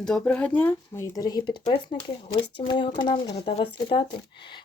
Доброго дня, мої дорогі підписники, гості моєго каналу, рада вас вітати.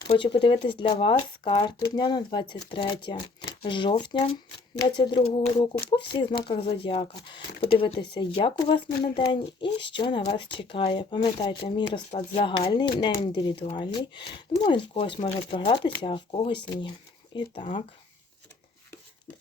Хочу подивитись для вас карту дня на 23 жовтня 2022 року по всіх знаках зодіака. Подивитися, як у вас мине день і що на вас чекає. Пам'ятайте, мій розклад загальний, не індивідуальний, тому він в когось може програтися, а в когось ні. І так.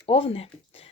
Овни.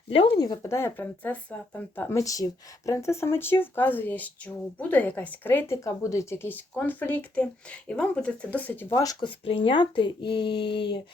Для овнів випадає принцеса мечів. Принцеса мечів вказує, що буде якась критика, будуть якісь конфлікти, і вам буде це досить важко сприйняти і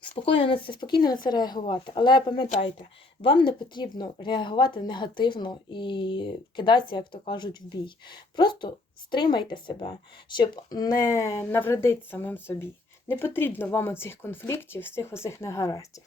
спокійно на це, спокійно на це реагувати. Але пам'ятайте, вам не потрібно реагувати негативно і кидатися, як то кажуть, в бій. Просто стримайте себе, щоб не навредити самим собі. Не потрібно вам оцих конфліктів, всіх оцих негараздів.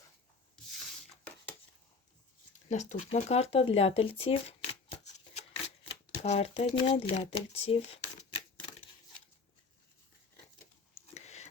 Наступна карта для тельців. Карта дня для тельців.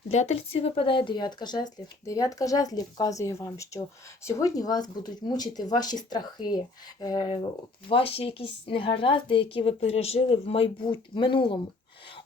Для тельців випадає дев'ятка жезлів. Дев'ятка жезлів вказує вам, що сьогодні вас будуть мучити ваші страхи, е, ваші якісь негаразди, які ви пережили в майбут... в минулому.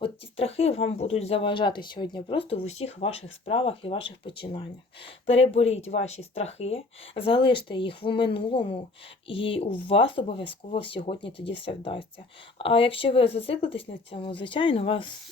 От ці страхи вам будуть заважати сьогодні просто в усіх ваших справах і ваших починаннях. Переборіть ваші страхи, залиште їх в минулому, і у вас обов'язково сьогодні тоді все вдасться. А якщо ви зациклитесь на цьому, звичайно, вас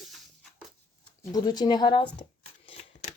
будуть і негаразди.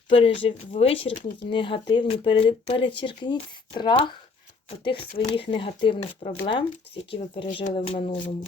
Пережив... Вичеркніть негативні, пере... перечеркніть страх отих своїх негативних проблем, які ви пережили в минулому,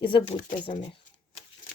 і забудьте за них.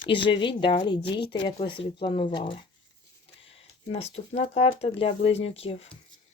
І живіть далі, дійте, як ви собі планували. Наступна карта для близнюків.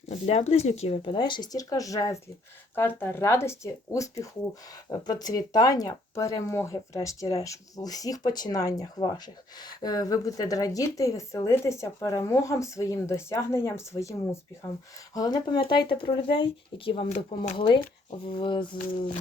Для близнюків випадає шестірка жезлів. Карта радості, успіху, е, процвітання, перемоги, врешті-решт, в усіх починаннях ваших. Е, Ви будете радіти, веселитися перемогам, своїм досягненням, своїм успіхам. Головне, пам'ятайте про людей, які вам допомогли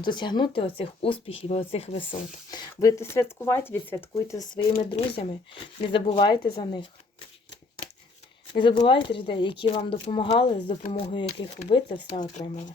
досягнути оцих успіхів, оцих висот. Будете святкувати, відсвяткуйте зі своїми друзями, не забувайте за них. Не забувайте людей, які вам допомагали, з допомогою яких ви це все отримали.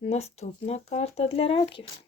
Наступна карта для раків.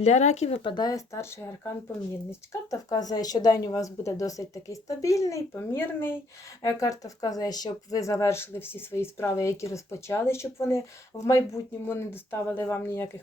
Для раків випадає старший аркан помірність. Карта вказує, що день у вас буде досить такий стабільний, помірний. Е, Карта вказує, щоб ви завершили всі свої справи, які розпочали, щоб вони в майбутньому не доставили вам ніяких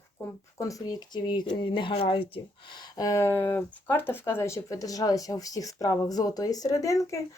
конфліктів і негараздів. Е, Карта вказує, щоб ви держалися у всіх справах золотої серединки,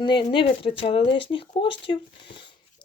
не витрачали лишніх коштів.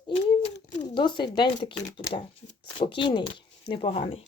І досить день такий буде спокійний, непоганий.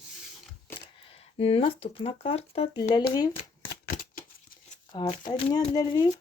Наступна карта для Львів. Карта дня для Львів.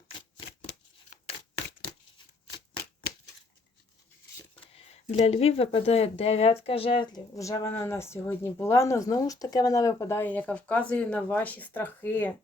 Для Львів випадає дев'ятка жезлів. Вже вона у нас сьогодні була, але знову ж таки вона випадає, яка вказує на ваші страхи.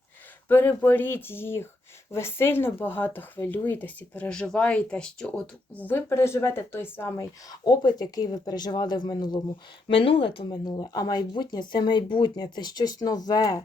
Переборіть їх. Ви сильно багато хвилюєтесь і переживаєте, що от ви переживете той самий опит, який ви переживали в минулому. Минуле то минуле, а майбутнє це майбутнє, це щось нове,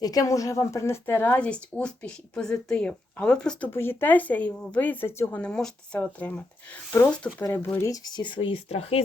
яке може вам принести радість, успіх і позитив. А ви просто боїтеся і ви за цього не можете це отримати. Просто переборіть всі свої страхи,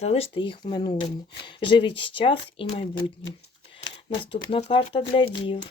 залиште, їх в минулому. Живіть час і майбутнє. Наступна карта для дів.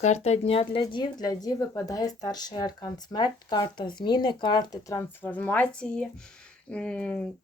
Карта дня для дів. Для дів випадає старший аркан смерть, карта зміни, карти трансформації.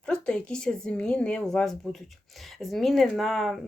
Просто якісь зміни у вас будуть. Зміни на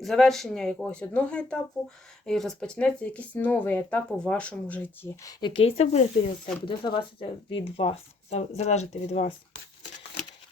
завершення якогось одного етапу і розпочнеться якийсь новий етап у вашому житті. Який це буде період, це буде залежати від вас. Залежати від вас.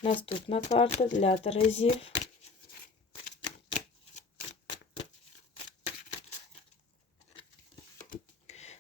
Наступна карта для Терезів.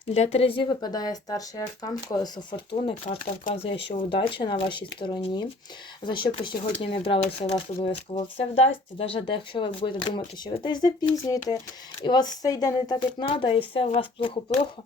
Для Терезі випадає старший аркан колесо фортуни. Карта вказує, що удача на вашій стороні. За що б ви сьогодні не бралися, у вас обов'язково все вдасться. Навіть якщо ви будете думати, що ви десь запізнюєте, і у вас все йде не так, як треба, і все у вас плохо-плохо,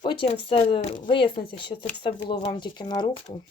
потім все виясниться, що це все було вам тільки на руку,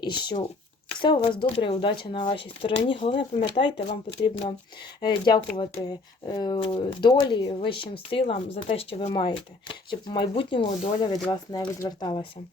і що Все у вас добре, удача на вашій стороні. Головне, пам'ятайте, вам потрібно е, дякувати е, долі, вищим силам за те, що ви маєте, щоб в майбутньому доля від вас не відверталася.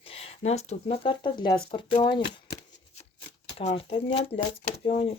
Наступна карта для скорпіонів. Карта дня для скорпіонів.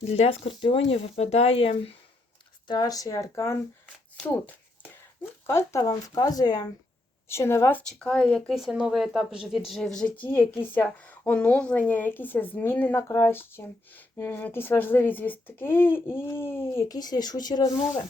Для скорпіонів випадає старший аркан суд. Ну, карта вам вказує, що на вас чекає якийсь новий етап в житті, якісь оновлення, якісь зміни на краще, якісь важливі звістки і якісь рішучі розмови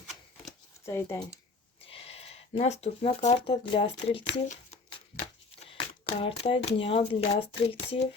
в цей день. Наступна карта для стрільців. Карта дня для стрільців.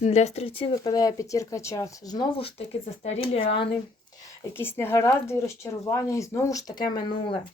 Для стрільців випадає п'ятірка часу. Знову ж таки застарілі рани, якісь негаразди розчарування, і знову ж таке минуле.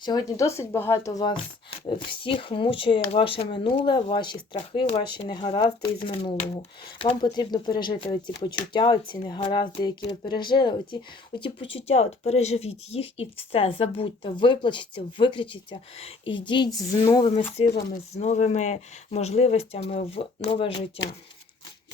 Сьогодні досить багато вас е, всіх мучує ваше минуле, ваші страхи, ваші негаразди із минулого. Вам потрібно пережити оці почуття, оці негаразди, які ви пережили, оці, оці почуття, от переживіть їх і все, забудьте, виплачіться, викричіться, йдіть з новими силами, з новими можливостями в нове життя.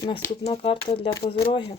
Наступна карта для козирогів.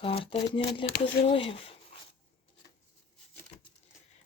Карта дня для козирогів.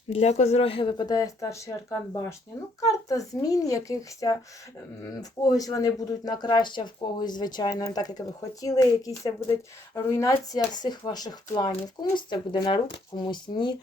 Для козирогів випадає старший аркан башня. Ну, карта змін якихось. ем, В когось вони будуть на краще, в когось, звичайно, не так, як ви хотіли. Якісь буде руйнація всіх ваших планів. Комусь це буде на руку, комусь ні.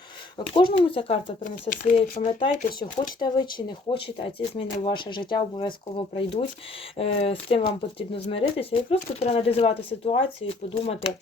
Кожному ця карта принесе своє. Пам'ятайте, що хочете ви чи не хочете, а ці зміни в ваше життя обов'язково прийдуть. Е, З цим вам потрібно змиритися і просто проаналізувати ситуацію і подумати,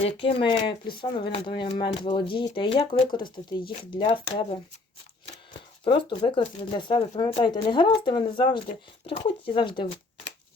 якими плюсами ви на даний момент володієте і як використати їх для себе. Просто використати для себе. Пам'ятайте, не гаразди вони завжди приходять і завжди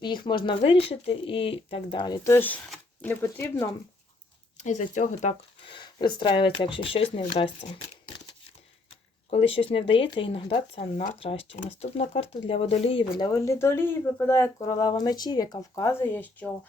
їх можна вирішити і так далі. Тож не потрібно із-за цього так розстраюватися, якщо щось не вдасться. Коли щось не вдається, іноді це на краще. Наступна карта для водоліїв. Для водоліїв випадає королева мечів, яка вказує, що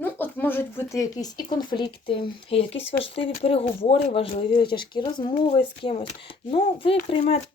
ну, от можуть бути якісь і конфлікти, і якісь важливі переговори, важливі тяжкі розмови з кимось. Ну, ви приймете,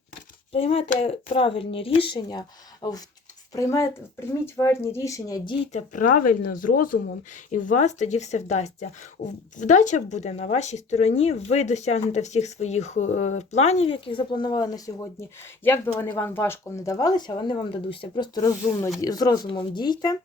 приймете правильні рішення, приймете, прийміть верні рішення, дійте правильно з розумом, і у вас тоді все вдасться. Вдача буде на вашій стороні, ви досягнете всіх своїх е, планів, яких запланували на сьогодні. Як би вони вам важко не давалися, вони вам дадуться. Просто розумно, з розумом дійте,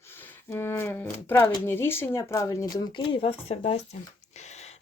правильні рішення, правильні думки, і вас все вдасться.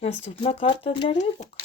Наступна карта для рибок.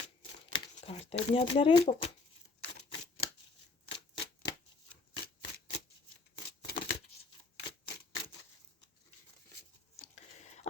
Карта дня для рибок.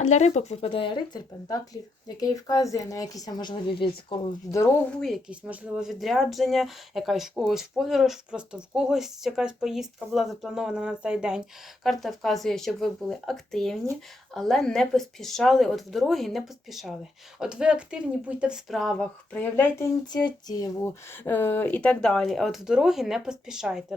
Для рибок випадає рицар Пентаклів, який вказує на якісь можливі військові в дорогу, якісь можливо відрядження, якась в когось в подорож, просто в когось якась поїздка була запланована на цей день. Карта вказує, щоб ви були активні, але не поспішали. От в дорогі не поспішали. От ви активні будьте в справах, проявляйте ініціативу е, і так далі. А от в дорогі не поспішайте.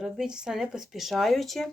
Робіть все не поспішаючи,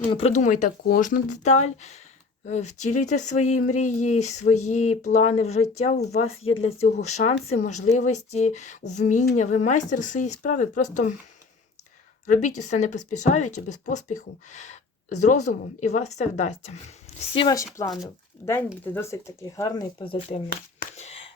М, продумуйте кожну деталь. Е, Втілюйте свої мрії, свої плани в життя. У вас є для цього шанси, можливості, вміння. Ви майстер своєї справи. Просто робіть усе не поспішаючи, без поспіху, з розумом, і вас все вдасться. Всі ваші плани. День буде досить такий гарний і позитивний.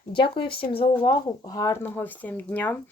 Дякую всім за увагу. Гарного всім дня.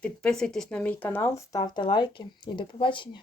Підписуйтесь на мій канал, ставте лайки і до побачення.